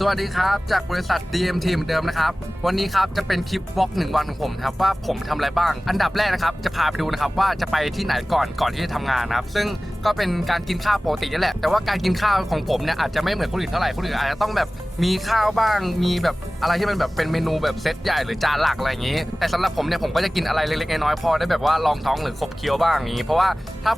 สวัสดีครับจากบริษัท DMT เหมือนเดิมนะครับ วันนี้ครับจะเป็นคลิปวอล์กหนึ่งวันของผมครับว่าผมทำอะไรบ้าง อันดับแรกนะครับจะพาไปดูนะครับว่าจะไปที่ไหนก่อนก่อนที่จะทำงานนะครับ ซึ่งก็เป็นการกินข้าวปกตินี่แหละ แต่ว่าการกินข้าวของผมเนี่ยอาจจะไม่เหมือนคนอื่นเท่าไหร่คนอื่นอาจจะต้องแบบมีข้าวบ้าง มีแบบอะไรที่มันแบบเป็นเมนูแบบเซตใหญ่หรือจานหลักอะไรอย่างนี้ แต่สำหรับผมเนี่ยผมก็จะกินอะไรเล็กๆน้อยๆพอได้แบบว่าลองท้องหรือขบเคี้ยวบ้างอย่างนี้ เพราะว่าถ้า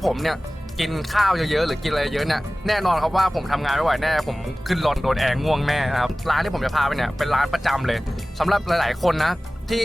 ผมเนี่ย กินข้าวเยอะๆหรือกินอะไรเยอะเนี่ยแน่นอนครับว่าผมทำงานไม่ไหวแน่ผมขึ้นรอนโดนแอร์ง่วงแน่นะครับร้านที่ผมจะพาไปเนี่ยเป็นร้านประจำเลยสำหรับหลาย ๆ คนนะที่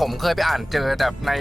ผมเคยไปอ่านเจอแบบใน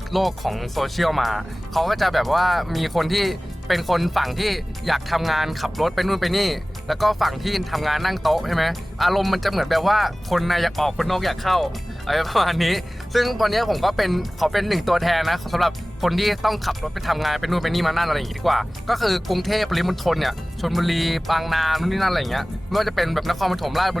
โลกของโซเชียลมาเขาก็จะแบบว่ามีคนที่เป็นคนฝั่งที่อยากทำงานขับรถไปนู่นไปนี่ แล้วก็ฝั่งที่ทำงานนั่งโต๊ะใช่ไหมอารมณ์มันจะเหมือนแบบว่าคนในอยากออกคนนอกอยากเข้าอะไรประมาณนี้ ซึ่งวันนี้ผมก็เป็นขอเป็นหนึ่งตัวแทนนะสำหรับคนที่ต้องขับรถไปทำงานไปนู่นไปนี่มานั่นอะไรอย่างงี้ดีกว่า ก็คือกรุงเทพปริมณฑลเนี่ยชลบุรีบางนานู่นนี่นั่นอะไรอย่างเงี้ยไม่ว่าจะเป็นแบบนครปฐมราชบุ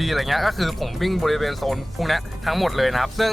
รีอะไรเงี้ยก็คือผมวิ่งบริเวณโซนพวกนี้ทั้งหมดเลยนะครับ ซึ่ง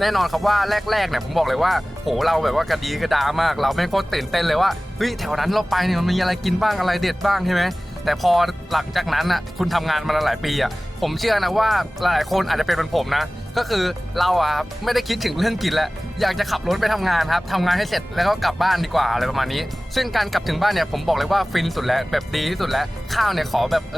แน่นอนครับว่าแรกๆเนี่ยผมบอกเลยว่าโหเราแบบว่ากระดีกระดามาก เราไม่งโคตรตื่นเต้นเลยว่าเฮ้ยแถวนั้นเราไปเนี่ยมันมีอะไรกินบ้างอะไรเด็ดบ้างใช่ไหม แต่พอหลังจากนั้นอะคุณทำงานมาหลายปีอะผมเชื่อนะว่าหลายคนอาจจะเป็นเหมือนผมนะ ก็คือเราอะครับไม่ได้คิดถึงเรื่องกินแล้วอยากจะขับรถไปทำงานครับทำงานให้เสร็จแล้วก็กลับบ้านดีกว่าอะไรประมาณนี้ ซึ่งการกลับถึงบ้านเนี่ยผมบอกเลยว่าฟินสุดแล้วแบบดีที่สุดแล้วข้าวเนี่ยขอแบบเอ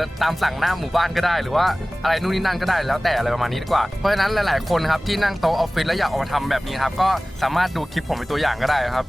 อตามสั่งหน้าหมู่บ้านก็ได้ หรือว่าอะไรนู่นนี่นั่นก็ได้แล้วแต่อะไรประมาณนี้ดีกว่าเพราะฉะนั้นหลาย ๆคนครับที่นั่งโต๊ะออฟฟิศแล้วอยากออกมาทำแบบนี้ครับก็สามารถดูคลิปผมเป็นตัวอย่างก็ได้ครับ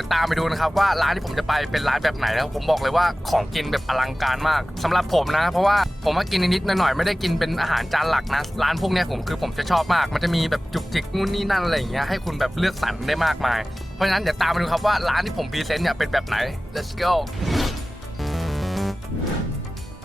ดี๋ยวตามไปดูนะครับว่าร้านที่ผมจะไปเป็นร้านแบบไหนแล้วผมบอกเลยว่าของกินแบบอลังการมากสำหรับผมนะ เพราะว่าผมมากินนิดๆหน่อยๆไม่ได้กินเป็นอาหารจานหลักนะร้านพวกนี้ผมคือผมจะชอบมาก มันจะมีแบบจุกจิกนู่นนี่นั่นอะไรอย่างเงี้ยให้คุณแบบเลือกสรรได้มากมาย เพราะฉะนั้นเดี๋ยวตามไปดูครับว่าร้านที่ผมพรีเซนต์เนี่ยเป็นแบบไหน let's go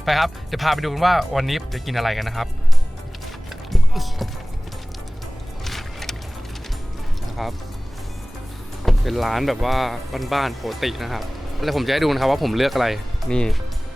ไปครับเดี๋ยวพาไปดูว่าวันนี้จะกินอะไรกันนะครับ เป็นร้านแบบว่าบ้านๆปกตินะครับแล้วผมจะให้ดูนะครับว่าผมเลือกอะไร นี่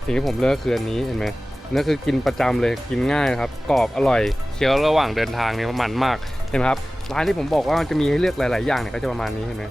สิ่งที่ผมเลือกคืออันนี้เห็นไหมนั่นคือกินประจำเลยกินง่ายนะครับกรอบอร่อยเคี้ยวระหว่างเดินทางเนี่ยมันมากเห็นไหมครับร้านที่ผมบอกว่ามันจะมีให้เลือกหลาย ๆ อย่างเนี่ยก็จะประมาณนี้เห็นไหม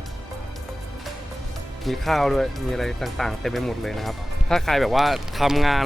มีข้าวด้วยมีอะไรต่างๆเต็มไปหมดเลยนะครับ ถ้าใครแบบว่าทำงาน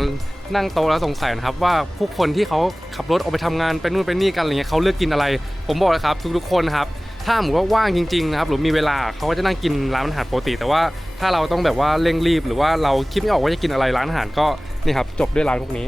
นั่งโต๊ะแล้วสงสัยนะครับว่าผู้คนที่เขาขับรถออกไปทำงานไปนู่นไปนี่กันอะไรเงี้ยเขาเลือกกินอะไร ผมบอกเลยครับ ทุกๆคนนะครับ ถ้าหมูว่าว่างจริงๆนะครับหรือมีเวลาเขาก็จะนั่งกินร้านอาหารปกติ แต่ว่าถ้าเราต้องแบบว่าเร่งรีบ หรือว่าเราคิดไม่ออกว่าจะกินอะไรร้านอาหารก็นี่ครับจบด้วยร้านพวกนี้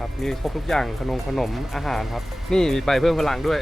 ครับมีครบทุกอย่างขนมขนมอาหารครับ นี่มีใบเพิ่มพลังด้วย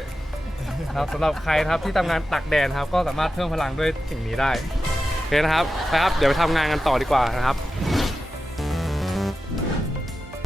ครับสำหรับใครนะครับที่ทำงานตักแดดครับ ก็สามารถเพิ่มพลังด้วยสิ่งนี้ได้โอเคนะครับไปครับ เดี๋ยวไปทำงานกันต่อดีกว่านะครับ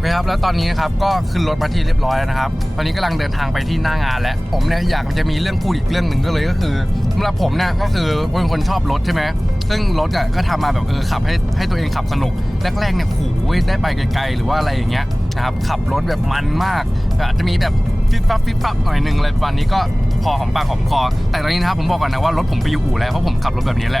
เคครับแล้วตอนนี้นะครับก็ขึ้นรถมาที่เรียบร้อยแล้วนะครับ ตอนนี้กำลังเดินทางไปที่หน้างานแล้ว ผมเนี่ยอยากจะมีเรื่องพูดอีกเรื่องหนึ่งก็เลยก็คือสำหรับผมเนี่ยก็คือเป็นคนชอบรถใช่ไหมซึ่งรถอะก็ทำมาแบบเออขับให้ให้ตัวเองขับสนุกแรกๆเนี่ยโหได้ไปไกลๆหรือว่าอะไรอย่างเงี้ยนะครับขับรถแบบมันมากอาจจะมีแบบฟิบฟับฟิบฟับหน่อยหนึ่งอะไรประมาณนี้ก็พอของปากของคอ แต่ตอนนี้นะครับผมบอกก่อนนะว่ารถผมไปอยู่อู่แล้วเพราะผมขับรถแบบนี้แหล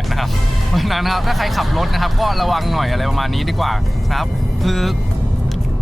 ะนะครับเพราะนั้นนะครับถ้าใครขับรถนะครับ ก็ระวังหน่อยอะไรประมาณนี้ดีกว่านะครับคือ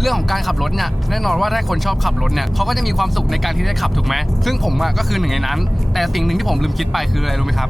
เรื่องของการขับรถเนี่ยแน่นอนว่าถ้าคนชอบขับรถเนี่ยเขาก็จะมีความสุขในการที่ได้ขับถูกไหมซึ่งผมอะก็คือหนึ่งในนั้น แต่สิ่งหนึ่งที่ผมลืมคิดไปคืออะไรรู้ไหมครับ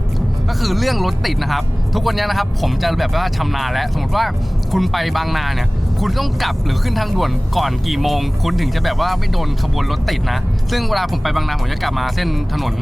ก็คือเรื่องรถติดนะครับ ทุกวันนี้นะครับผมจะแบบว่าชำนาญแล้วสมมติว่าคุณไปบางนาเนี่ย คุณต้องกลับหรือขึ้นทางด่วนก่อนกี่โมง คุณถึงจะแบบว่าไม่โดนขบวนรถติดนะ ซึ่งเวลาผมไปบางนาผมจะกลับมาเส้นถนน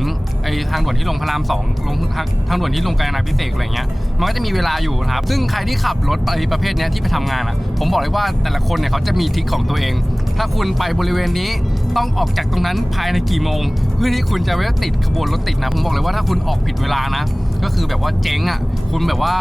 ไอทางด่วนที่ลงพระรามสองลงทางทางด่วนที่ลงกาญจนาพิเศษกอะไรเงี้ยมันก็จะมีเวลาอยู่นะครับ ซึ่งใครที่ขับรถไปประเภทเนี้ยที่ไปทำงานอะ ผมบอกเลยว่าแต่ละคนเนี่ยเขาจะมีทริคของตัวเอง ถ้าคุณไปบริเวณนี้ต้องออกจากตรงนั้นภายในกี่โมง เพื่อที่คุณจะไม่ติดขบวนรถติดนะ ผมบอกเลยว่าถ้าคุณออกผิดเวลานะ ก็คือแบบว่าเจ๊งอะ คุณแบบว่า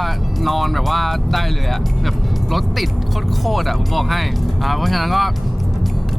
นอนแบบว่าได้เลยอะแบบ รถติดโคตรๆอะผมบอกให้อ่าเพราะฉะนั้นก็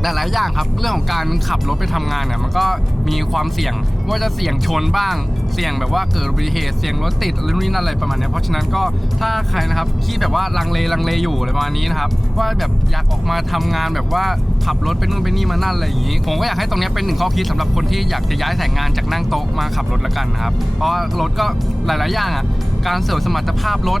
หลายๆอย่างครับ เรื่องของการขับรถไปทำงานเนี่ยมันก็มีความเสี่ยงว่าจะเสี่ยงชนบ้าง เสี่ยงแบบว่าเกิดอุบัติเหตุเสี่ยงรถติดอะไรนู่นนี่นั่นอะไรประมาณเนี้ยเพราะฉะนั้นก็ถ้าใครนะครับที่แบบว่าลังเลลังเลอยู่อะไรประมาณนี้นะครับว่าแบบอยากออกมาทำงานแบบว่าขับรถไปนู่นไปนี่มานั่นอะไรอย่างนี้ ผมก็อยากให้ตรงนี้เป็นหนึ่งข้อคิดสำหรับคนที่อยากจะย้ายสายงานจากนั่งโต๊ะมาขับรถละกันนะครับเพราะรถก็หลาย ๆ อย่างอะการเสริมสมรรถภาพรถ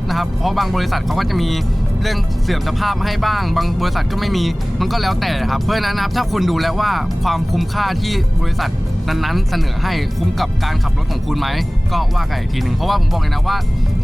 นะครับเพราะบางบริษัทเขาก็จะมี เรื่องเสื่อมสภาพให้บ้าง บางบริษัทก็ไม่มีมันก็แล้วแต่ครับ เพราะฉะนั้นนะครับถ้าคุณดูแล้วว่าความคุ้มค่าที่บริษัทนั้นๆ เสนอให้คุ้มกับการขับรถของคุณไหมก็ว่ากันอีกทีหนึ่งเพราะว่าผมบอกเลยนะว่า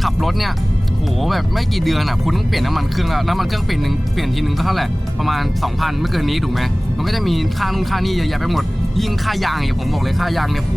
ขับรถเนี่ยโหแบบไม่กี่เดือนอะคุณต้องเปลี่ยนน้ำมันเครื่องแล้วน้ำมันเครื่องเปลี่ยนหนึ่งเปลี่ยนทีหนึ่งก็เท่าไหร่ประมาณ 2,000 ไม่เกินนี้ถูกไหมมันก็จะมีค่านู่นค่านี่เยอะแยะไปหมด ยิ่งค่ายางอีกผมบอกเลยค่ายางเนี่ยโห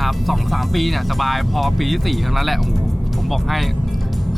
ครับสองสามปีเนี่ยสบายพอปีที่สี่เท่านั้นแหละโอ้โหผมบอกให้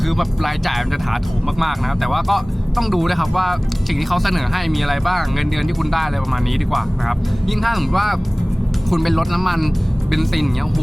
คือแบบรายจ่ายมันจะถาโถมมากๆนะครับแต่ว่าก็ต้องดูนะครับว่าสิ่งที่เขาเสนอให้มีอะไรบ้างเงินเดือนที่คุณได้อะไรประมาณนี้ดีกว่านะครับยิ่งถ้าสมมติว่าคุณเป็นรถน้ำมันเบนซินเงี้ยโอ้โห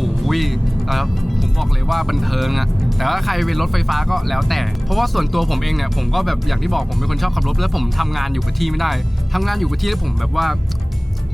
เอ่อผมบอกเลยว่าบันเทิงอะแต่ว่าใครเป็นรถไฟฟ้าก็แล้วแต่ เพราะว่าส่วนตัวผมเองเนี่ยผมก็แบบอย่างที่บอกผมเป็นคนชอบขับรถแล้วผมทำงานอยู่กับที่ไม่ได้ทำงานอยู่กับที่แล้วผมแบบว่า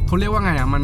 เขาเรียกว่าไงอะมัน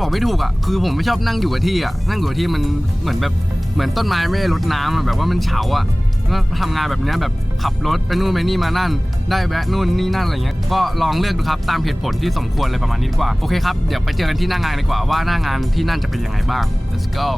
บอกไม่ถูกอะคือผมไม่ชอบนั่งอยู่กับที่อะนั่งอยู่กับที่มันเหมือนแบบเหมือนต้นไม้ไม่ได้รดน้ำอะแบบว่ามันเฉาอะแล้วทำงานแบบเนี้ยแบบขับรถไปนู่นไปนี่มานั่น ได้แวะนู่นนี่นั่นอะไรเงี้ยก็ลองเลือกดูครับตามเหตุผลที่สมควรอะไรประมาณนี้ดีกว่าโอเคครับเดี๋ยวไปเจอกันที่หน้างานดีกว่าว่าหน้างานที่นั่นจะเป็นยังไงบ้าง let's go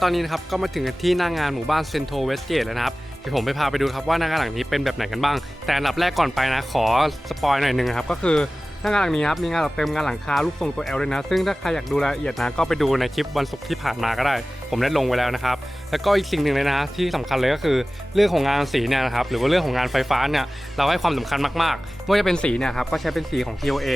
ตอนนี้นะครับก็มาถึงที่หน้างานหมู่บ้านเซนโทเวสเกตแล้วนะครับเดี๋ยวผมไปพาไปดูครับว่าหน้างานหลังนี้เป็นแบบไหนกันบ้าง แต่อันดับแรกก่อนไปนะขอสปอยหน่อยหนึ่งนะครับก็คือ ถ้างานหลังนี้ครับมีงานต่อเติมงานหลังคาลูกทรงตัว L ด้วยนะ ซึ่งถ้าใครอยากดูรายละเอียดนะก็ไปดูในคลิปวันศุกร์ที่ผ่านมาก็ได้ ผมได้ลงไว้แล้วนะครับ แล้วก็อีกสิ่งหนึ่งเลยนะที่สำคัญเลยก็คือเรื่องของงานสีเนี่ยนะครับหรือว่าเรื่องของงานไฟฟ้าเนี่ยเราให้ความสำคัญมากๆไม่ว่าจะเป็นสีเนี่ยครับก็ใช้เป็นสีของ TOA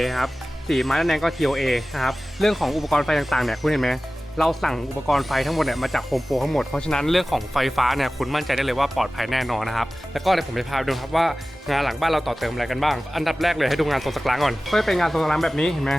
ครับสีไม้ระแนงก็ TOA นะครับเรื่องของอุปกรณ์ไฟต่างๆเนี่ยคุณเห็นไหม เราสั่งอุปกรณ์ไฟทั้งหมดเนี่ยมาจากโฮมโปรทั้งหมด เพราะฉะนั้นเรื่องของไฟฟ้าเนี่ยคุณมั่นใจได้เลยว่าปลอดภัยแน่นอนนะครับ แล้วก็เดี๋ยวผมจะพาไปดูครับว่างานหลังบ้านเราต่อเติมอะไรกันบ้าง อันดับแรกเลยให้ดูงานทรงสกลางก่อนก็จะเป็นงานทรงสกลางแบบนี้เห็นไหม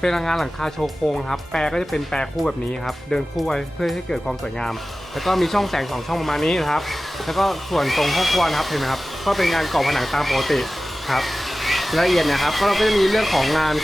เป็นงานหลังคาโชว์โครงครับแปรก็จะเป็นแปรคู่แบบนี้ครับเดินคู่ไว้เพื่อให้เกิดความสวยงาม แล้วก็มีช่องแสงสองช่องประมาณนี้นะครับ แล้วก็ส่วนตรงห้องครัวนะครับเห็นไหมครับก็เป็นงานก่อผนังตามปกติครับละเอียดนะครับก็เราก็จะมีเรื่องของงาน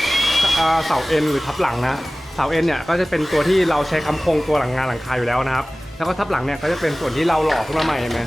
เสาเอ็นหรือทับหลังนะ เสาเอ็นเนี่ยก็จะเป็นตัวที่เราใช้ค้ำโครงตัวหลังงานหลังคาอยู่แล้วนะครับ แล้วก็ทับหลังเนี่ยก็จะเป็นส่วนที่เราหล่อขึ้นมาใหม่เห็นไหม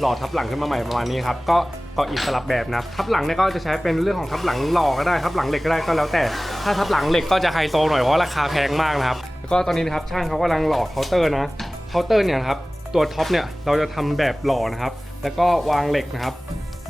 หล่อทับหลังขึ้นมาใหม่ประมาณนี้ครับ ก็ก็อิสลับแบบนะทับหลังเนี่ยก็จะใช้เป็นเรื่องของทับหลังหล่อก็ได้ทับหลังเหล็กก็ได้ก็แล้วแต่ ถ้าทับหลังเหล็กก็จะไฮโซหน่อยเพราะราคาแพงมากนะครับ แล้วก็ตอนนี้นะครับช่างเขากำลังหล่อเคาน์เตอร์นะเคาน์เตอร์เนี่ยครับตัวท็อปเนี่ยเราจะทำแบบหล่อนะครับ แล้วก็วางเหล็กนะครับ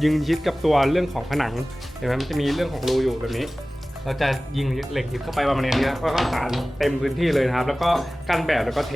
ยิงชิดกับตัวเรื่องของผนังเห็นไหมมันจะมีเรื่องของรูอยู่แบบนี้ เราจะยิงเหล็กยึดเข้าไปประมาณนี้นะก็สารเต็มพื้นที่เลยนะครับ แล้วก็กันแบบแล้วก็เท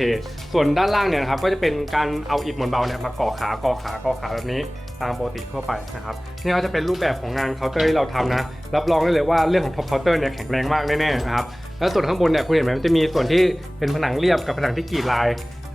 ส่วนด้านล่างเนี่ยนะครับ ก็จะเป็นการเอาอิฐมวลเบาเนี่ยมาก่อขาก่อขาก่อขาแบบนี้ตามปกติทั่วไปนะครับนี่ก็จะเป็นรูปแบบของงานเคาน์เตอร์ที่เราทำนะรับรองได้เลยว่าเรื่องของท็อปเคาน์เตอร์เนี่ยแข็งแรงมากแน่ๆนะครับแล้วส่วนข้างบนเนี่ยคุณเห็นไหมมันจะมีส่วนที่เป็นผนังเรียบกับผนังที่กรีดลาย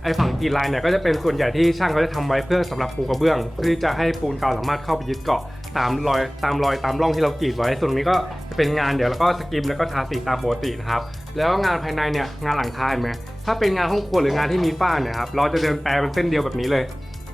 ไอ้ฝั่งกรีดลายเนี่ยก็จะเป็นส่วนใหญ่ที่ช่างเขาจะทำไว้เพื่อสำหรับปูกระเบื้องเพื่อที่จะให้ปูนเก่าสามารถเข้าไปยึดเกาะ ตามรอยตามรอยตามร่องที่เรากรีดไว้ ส่วนนี้ก็จะเป็นงานเดี๋ยวแล้วก็สกิมแล้วก็ทาสีตามปกตินะครับ แล้วงานภายในเนี่ยงานหลังคาเห็นไหมถ้าเป็นงานห้องครัวหรืองานที่มีฝ้าเนี่ยครับเราจะเดินแปรเป็นเส้นเดียวแบบนี้เลย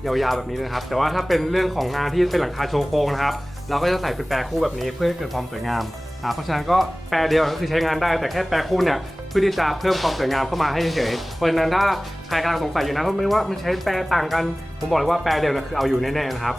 ยาวๆแบบนี้เลยนะครับ แต่ว่าถ้าเป็นเรื่องของงานที่เป็นหลังคาโชว์โครงนะครับ เราก็จะใส่เป็นแปรคู่แบบนี้เพื่อให้เกิดความสวยงามอ่าเพราะฉะนั้นก็แปรเดียวก็คือใช้งานได้แต่แค่แปรคู่เนี่ยเพื่อที่จะเพิ่มความสวยงามเข้ามาให้เฉยๆเพราะฉะนั้นถ้าใครกำลังสงสัยอยู่นะว่าไม่ว่ามันใช้แปรต่างกัน ผมบอกเลยว่าแปรเดียวเนี่ยคือเอาอยู่แน่ๆนะครับ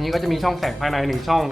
นี่ก็จะมีช่องแสงภายในหนึ่งช่อง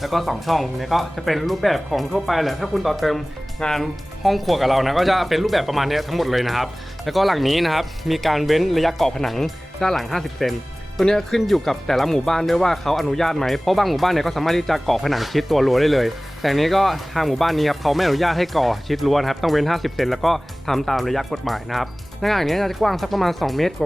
แล้วก็ 2 ช่องเนี่ยก็จะเป็นรูปแบบของทั่วไปแหละถ้าคุณต่อเติมงานห้องครัวกับเรานะก็จะเป็นรูปแบบประมาณเนี้ยทั้งหมดเลยนะครับ แล้วก็หลังนี้นะครับมีการเว้นระยะเกาะผนังด้านหลัง 50 เซนตัวเนี้ยขึ้นอยู่กับแต่ละหมู่บ้านด้วยว่าเขาอนุญาตไหมเพราะบางหมู่บ้านเนี่ยก็สามารถที่จะเกาะผนังชิดตัวรั้วได้เลย แต่นี้ก็ทางหมู่บ้านนี้ครับเขาไม่อนุญาตให้ก่อชิดรั้วนะครับต้องเว้น 50 เซนแล้วก็ทำตามระยะกฎหมายนะครับหน้าต่างนี้จะกว้างสักประมาณ 2 เมตรก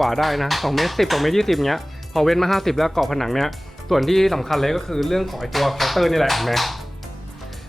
ว่าๆได้นะ2เมตร10 2เมตร20เนี้ยพอเว้นมา 50 แล้วกาะผนังเนี้ย ส่วนที่สำคัญเลยก็คือเรื่องของไอตัวเคาน์เตอร์นี่แหละเห็นไหม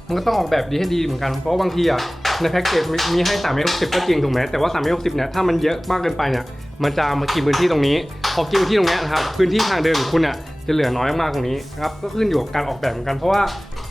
มันก็ต้องออกแบบดีให้ดีเหมือนกัน เพราะบางทีอะในแพ็กเกจมีให้3เมตร60ก็จริงถูกไหมแต่ว่า3เมตร60เนี่ยถ้ามันเยอะมากเกินไปเนี่ยมันจะมากินพื้นที่ตรงนี้ พอกินพื้นที่ตรงนี้นะครับพื้นที่ทางเดินของคุณอะจะเหลือน้อยมากตรงนี้นะครับก็ขึ้นอยู่กับการออกแบบเหมือนกันเพราะว่า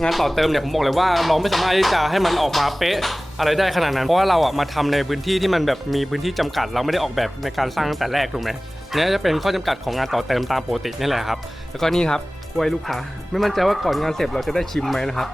งานต่อเติมเนี่ยผมบอกเลยว่าเราไม่สามารถที่จะให้มันออกมาเป๊ะอะไรได้ขนาดนั้น เพราะว่าเราอะมาทำในพื้นที่ที่มันแบบมีพื้นที่จำกัด เราไม่ได้ออกแบบในการสร้างตั้งแต่แรกถูกไหม นี่ยจะเป็นข้อจำกัดของงานต่อเติมตามปกตินี่แหละครับ แล้วก็นี่ครับกล้วยลูกค้า ไม่มั่นใจว่าก่อนงานเสร็จเราจะได้ชิมไหมนะครับ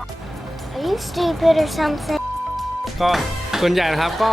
Are you stupid or something? ก็ส่วนใหญ่นะครับก็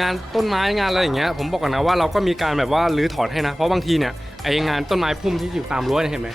งานต้นไม้งานอะไรอย่างเงี้ยผมบอกก่อนนะว่าเราก็มีการแบบว่ารื้อถอนให้นะ เพราะบางทีเนี่ยไองานต้นไม้พุ่มที่อยู่ตามรั้วเนี่ยเห็นไหม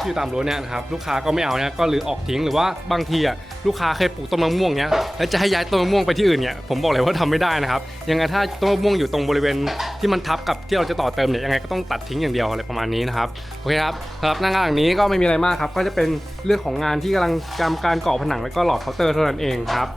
ที่อยู่ตามรั้วเนี่ยนะครับลูกค้าก็ไม่เอาเนี่ยก็หรือออกทิ้งหรือว่าบางทีอะลูกค้าเคยปลูกต้นมะม่วงเนี้ยแล้วจะให้ย้ายต้นมะม่วงไปที่อื่นเนี่ยผมบอกเลยว่าทำไม่ได้นะครับยังไงถ้าต้นมะม่วงอยู่ตรงบริเวณที่มันทับกับที่เราจะต่อเติมเนี่ยยังไงก็ต้องตัดทิ้งอย่างเดียวอะไรประมาณนี้นะครับโอเคครับสำหรับหน้างานหลังนี้ก็ไม่มีอะไรมากครับก็จะเป็นเรื่องของงานที่กำลังทำการก่อผนังแล้วก็หลอดเคาน์เตอร์เท่านั้นเองครับ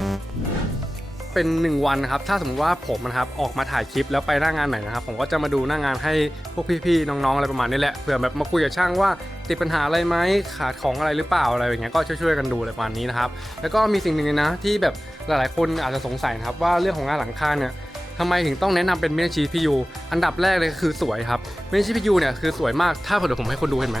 เป็น 1 วันนะครับ ถ้าสมมติว่าผมนะครับออกมาถ่ายคลิปแล้วไปหน้างานไหนนะครับ ผมก็จะมาดูหน้างานให้พวกพี่ๆน้องๆอะไรประมาณนี้แหละเผื่อแบบมาคุยกับช่างว่าติดปัญหาอะไรไหมขาดของอะไรหรือเปล่าอะไรอย่างเงี้ยก็ช่วยๆกันดูอะไรประมาณนี้นะครับแล้วก็มีสิ่งหนึ่งนะที่แบบหลายๆคนอาจจะสงสัยนะครับว่าเรื่องของงานหลังคาเนี่ยทำไมถึงต้องแนะนำเป็นเมนชีพียูอันดับแรกเลยคือสวยครับเมนชีพียูเนี่ยคือสวยมากถ้าเดี๋ยวผมให้คนดูเห็นไหม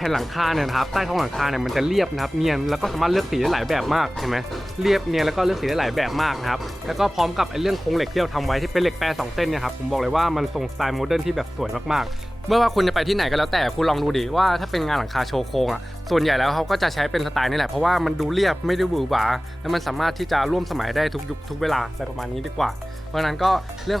แผ่นหลังคาเนี่ยนะครับใต้ท้องหลังคาเนี่ยมันจะเรียบนะครับเนียนแล้วก็สามารถเลือกสีได้หลายแบบมากเห็นไหมเรียบเนียนแล้วก็เลือกสีได้หลายแบบมากนะครับแล้วก็พร้อมกับไอ้เรื่องโครงเหล็กที่เราทำไว้ที่เป็นเหล็กแปรสองเส้นเนี่ยครับผมบอกเลยว่ามันทรงสไตล์โมเดิร์นที่แบบสวยมากๆเมื่อว่าคุณจะไปที่ไหนก็แล้วแต่คุณลองดูดิว่าถ้าเป็นงานหลังคาโชว์โครงอะส่วนใหญ่แล้วเขาก็จะใช้เป็นสไตล์นี่แหละเพราะว่ามันดูเรียบไม่ได้หวือหวาแล้วมันสามารถที่จะร่วมสมัยได้ทุกยุคทุกเวลาอะไรประมาณนี้ดีกว่า เพราะฉะนั้นก็เรื่อง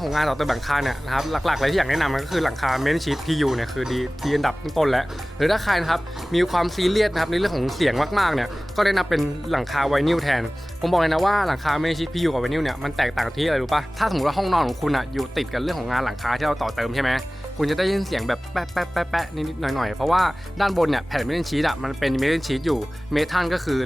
ของงานต่อเติมหลังคาเนี่ยนะครับหลักๆเลยที่อยากแนะนำมันก็คือหลังคาเมนชีต PU เนี่ยคือดีดีอันดับต้นแล้วหรือถ้าใครนะครับมีความซีเรียสนะครับในเรื่องของเสียงมากๆเนี่ยก็แนะนำเป็นหลังคาไวนิลแทน ผมบอกเลยนะว่าหลังคาเมนชีต PU กับไวนิลเนี่ยมันแตกต่างกันที่อะไรรู้ปะถ้าสมมติว่าห้องนอนของคุณอะอยู่ติดกับเรื่องของงานหลังคาที่เราต่อเติมใช่ไหมคุณจะได้ยินเสียงแบบแป๊ะแป๊ะแป๊ะแป๊ะนิดๆหน่อยๆ เพราะว่าด้านบนเนี่ยแผ่นเมทัลชีตอะมันเป็นเมทัลชีตอยู่เมทัลก็คือ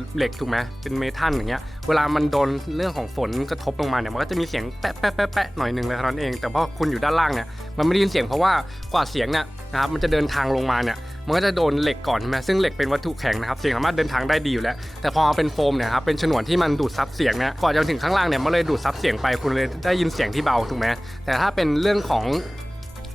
เหล็กถูกไหมเป็นเมทัลอย่างเงี้ยเวลามันโดนเรื่องของฝนกระทบลงมาเนี่ยมันก็จะมีเสียงแปะแปะแปะแปะหน่อยหนึ่งเลยเท่านั้นเอง แต่พอคุณอยู่ด้านล่างเนี่ยมันไม่ได้ยินเสียงเพราะว่ากว่าเสียงเนี่ยนะครับมันจะเดินทางลงมาเนี่ยมันก็จะโดนเหล็กก่อนใช่ไหมซึ่งเหล็กเป็นวัตถุแข็งนะครับเสียงสามารถเดินทางได้ดีอยู่แล้ว แต่พอเป็นโฟมเนี่ยครับเป็นฉนวนที่มันดูดซับเสียงเนี่ยก่อนจะถึงข้างล่างเนี่ยมันเลยดูดซับเสียงไปคุณเลยได้ยินเสียงที่เบาถูกไหมแต่ถ้าเป็นเรื่องของ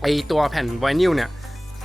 ไอตัวแผ่นไวนิลเนี่ย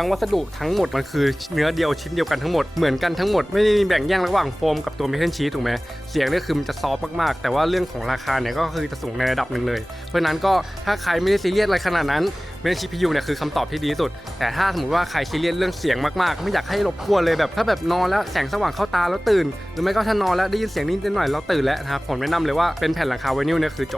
ทั้งวัสดุทั้งหมดมันคือเนื้อเดียวชิ้นเดียวกันทั้งหมดเหมือนกันทั้งหมดไม่ได้มีแบ่งแยกระหว่างโฟมกับตัวเมทัลชีทถูกไหมเสียงนี่คือมันจะซอฟต์มากๆ แต่ว่าเรื่องของราคาเนี่ยก็คือจะสูงในระดับหนึ่งเลย เพราะนั้นก็ถ้าใครไม่ได้ซีเรียสอะไรขนาดนั้นเมทัลชีพียูเนี่ยคือคำตอบที่ดีที่สุด แต่ถ้าสมมติว่าใครซีเรียสเรื่องเสียงมากๆ ไม่อยากให้รบกวนเลยแบบถ้าแบบนอนแล้วแสงสว่างเข้าตาแล้วตื่น หรือไม่ก็ถ้านอนแล้วได้ยินเสียงนิดหน่อยแล้วตื่นแล้วนะครับผมแนะนำเลยว่าเป็นแผ่นหลังคาไวนิลเนี่ยคือจ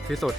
บที่สุด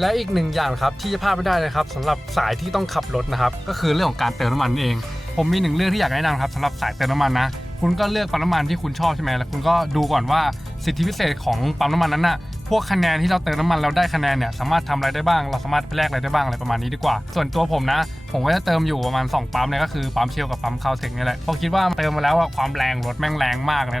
และอีกหนึ่งอย่างครับที่จะพลาดไม่ได้เลยครับสำหรับสายที่ต้องขับรถนะครับก็คือเรื่องของการเติมน้ำมันเอง ผมมีหนึ่งเรื่องที่อยากแนะนำครับสำหรับสายเติมน้ำมันนะคุณก็เลือกปั๊มน้ำมันที่คุณชอบใช่ไหมแล้วคุณก็ดูก่อนว่าสิทธิพิเศษของปั๊มน้ำมันนั้นน่ะ พวกคะแนนที่เราเติมน้ำมันเราได้คะแนนเนี่ยสามารถทำอะไรได้บ้าง เราสามารถไปแลกอะไรได้บ้างอะไรประมาณนี้ดีกว่า ส่วนตัวผมนะ ผมก็จะเติมอยู่ประมาณ 2 ปั๊มเนี่ยก็คือปั๊มเชลกับปั๊มคาวเทคนี่แหละเพราะคิดว่าเติมมาแล้วว่าความแรงรถแม่งแรงมากเลย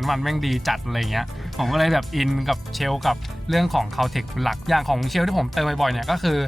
น้ำมันแม่งดีจัดอะไรเงี้ยผมก็เลยแบบอินกับเชลกับเรื่องของคาวเทคเป็นหลักอย่างของเชลที่ผมเติมบ่อยๆเนี่ยก็คือ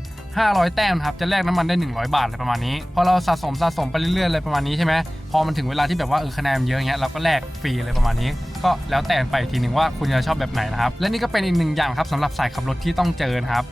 500 แต้มครับจะแลกน้ำมันได้ 100 บาทอะไรประมาณนี้ พอเราสะสมสะสมไปเรื่อยๆอะไรประมาณนี้ใช่ไหมพอมันถึงเวลาที่แบบว่าเออคะแนนมันเยอะเงี้ยเราก็แลกฟรีอะไรประมาณนี้ ก็แล้วแต่ไปอีกทีหนึ่งว่าคุณจะชอบแบบไหนนะครับและนี่ก็เป็นอีกหนึ่งอย่างครับสำหรับสายขับรถที่ต้องเจอนะครับ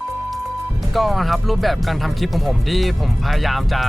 ก็ครับรูปแบบการทำคลิปของผมที่ผมพยายามจะ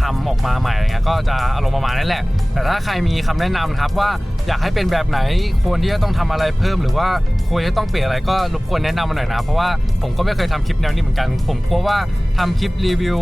ทำออกมาใหม่อะไรเงี้ยก็จะอารมณ์ประมาณนั้นแหละ แต่ถ้าใครมีคำแนะนำครับว่า อยากให้เป็นแบบไหนควรที่จะต้องทำอะไรเพิ่ม หรือว่าควรจะต้องเปลี่ยนอะไรก็รบกวนแนะนำมาหน่อยนะเพราะว่าผมก็ไม่เคยทำคลิปแนวนี้เหมือนกัน ผมกลัวว่าทำคลิปรีวิว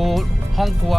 ห้องครัว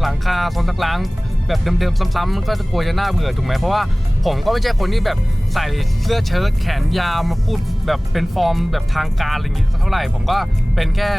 หลังคาโซนตักล้างแบบเดิมๆซ้ำๆมันก็กลัวจะน่าเบื่อถูกไหมเพราะว่าผมก็ไม่ใช่คนที่แบบ ใส่เสื้อเชิ้ตแขนยาวมาพูดแบบเป็นฟอร์มแบบทางการอะไรอย่างงี้สักเท่าไหร่ ผมก็เป็นแค่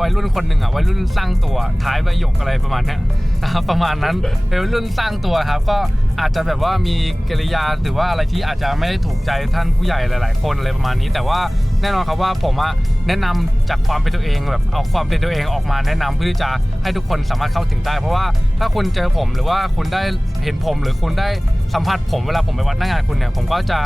วัยรุ่นคนหนึ่งอะวัยรุ่นสร้างตัวท้ายใบหยกอะไรประมาณเนี้ยนะครับประมาณนั้นเป็นวัยรุ่นสร้างตัวครับ ก็อาจจะแบบว่ามีกิริยาหรือว่าอะไรที่อาจจะไม่ได้ถูกใจท่านผู้ใหญ่หลาย ๆ คนอะไรประมาณนี้ แต่ว่า แน่นอนครับว่าผมอะแนะนำจากความเป็นตัวเองแบบเอาความเป็นตัวเองออกมาแนะนำเพื่อที่จะให้ทุกคนสามารถเข้าถึงได้ เพราะว่าถ้าคุณเจอผมหรือว่าคุณได้เห็นผมหรือคุณได้สัมผัสผมเวลาผมไปวัดหน้างานคุณเนี่ยผมก็จะ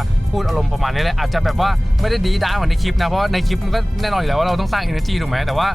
พูดอารมณ์ประมาณนี้เลยอาจจะแบบว่าไม่ได้ดีด้าเหมือนในคลิปนะเพราะในคลิปมันก็แน่นอนอยู่แล้วว่าเราต้องสร้าง energy ถูกไหมแต่ว่า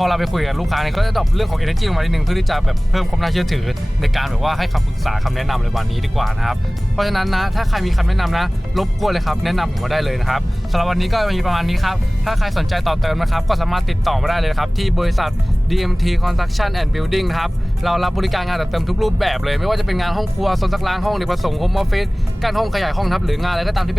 พอเราไปคุยกับลูกค้าเนี่ยก็จะดรอปเรื่องของ energy ลงมานิดนึงเพื่อที่จะแบบเพิ่มความน่าเชื่อถือ ในการแบบว่าให้คำปรึกษาคำแนะนำในวันนี้ดีกว่านะครับ เพราะฉะนั้นนะถ้าใครมีคำแนะนำนะรบกวนเลยครับแนะนำผมมาได้เลยนะครับสำหรับวันนี้ก็มีประมาณนี้ครับ ถ้าใครสนใจต่อเติมนะครับ ก็สามารถติดต่อมาได้เลยครับ ที่บริษัท DMT Construction and Building นะครับ เรารับบริการงานต่อเติมทุกรูปแบบเลย ไม่ว่าจะเป็นงานห้องครัวโซนซักล้างห้องเด็กประสงค์โฮมออฟฟิศการห้องขยายห้องครับหรืองานอะไรก็ตามที่เ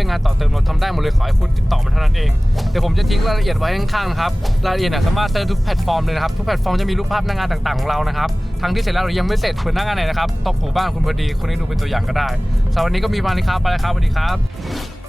ป็นงานต่อเติมเราทำได้หมดเลยขอให้คุณติดต่อมาเท่านั้นเอง เดี๋ยวผมจะทิ้งรายละเอียดไว้ข้างๆนะครับรายละเอียดเนี่ยสามารถเซิร์ชทุกแพลตฟอร์มเลยนะครับทุกแพลตฟอร์มจะมีรูปภาพหน้างานต่างๆของเรานะครับทั้งที่เสร็จแล้วหรือยังไม่เสร็จเปิดหน้างานไหนนะครับตกหูบ้านคุณพอดีคุณให้ดูเป็นตัวอย่างก็ได้สำหรับวันนี้ก็มีประมาณนี้ครับไปแล้วครับสวัสดีครับ